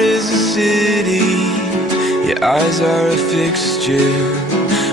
is a city, your eyes are a fixture.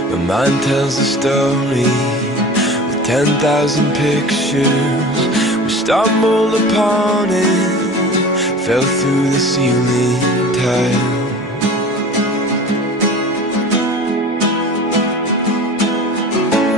My mind tells a story with 10,000 pictures. We stumbled upon it, fell through the ceiling tile.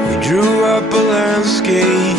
We drew up a landscape,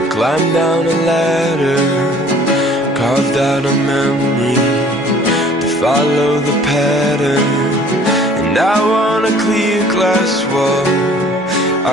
we climbed down a ladder, carved out a memory follow the pattern. And I want a clear glass wall,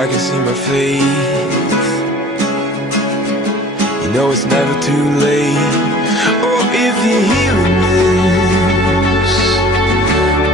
I can see my face. You know it's never too late. Oh, if you're hearing this,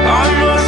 I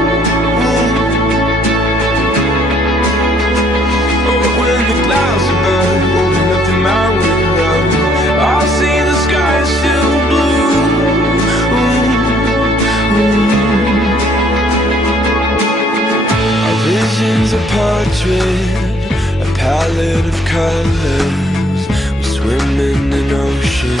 portrait, a palette of colors. We swim in in ocean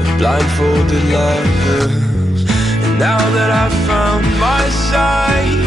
of blindfolded lovers. And now that I've found my sight,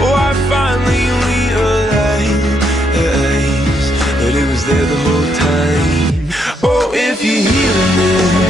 oh, I finally realize that it was there the whole time. Oh, if you're hearing this,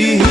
If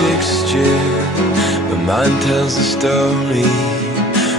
fixture. My mind tells a story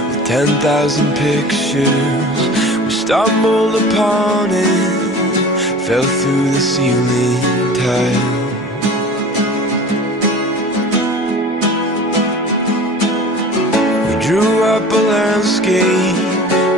with 10,000 pictures. We stumbled upon it, fell through the ceiling tile. We drew up a landscape,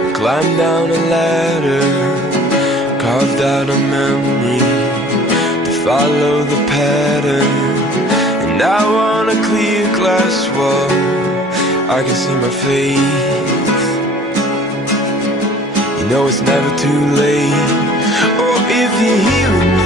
we climbed down a ladder, carved out a memory to follow the pattern. And now on a clear glass wall, I can see my face. You know it's never too late. Oh, if you're hearing this,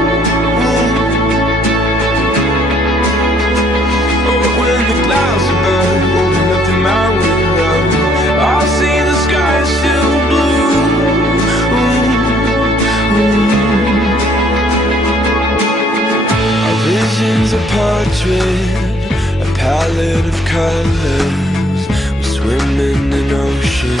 colors. We're swimming in ocean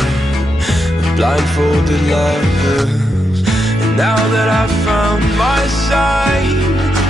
of blindfolded lovers. And now that I've found my sight,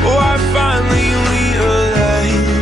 oh, I finally realize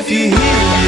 if you hear this,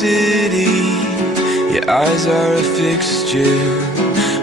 city, your eyes are a fixture.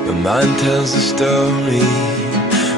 My mind tells a story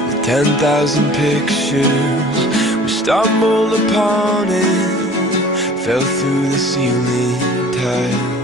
with 10,000 pictures. We stumbled upon it, fell through the ceiling tile.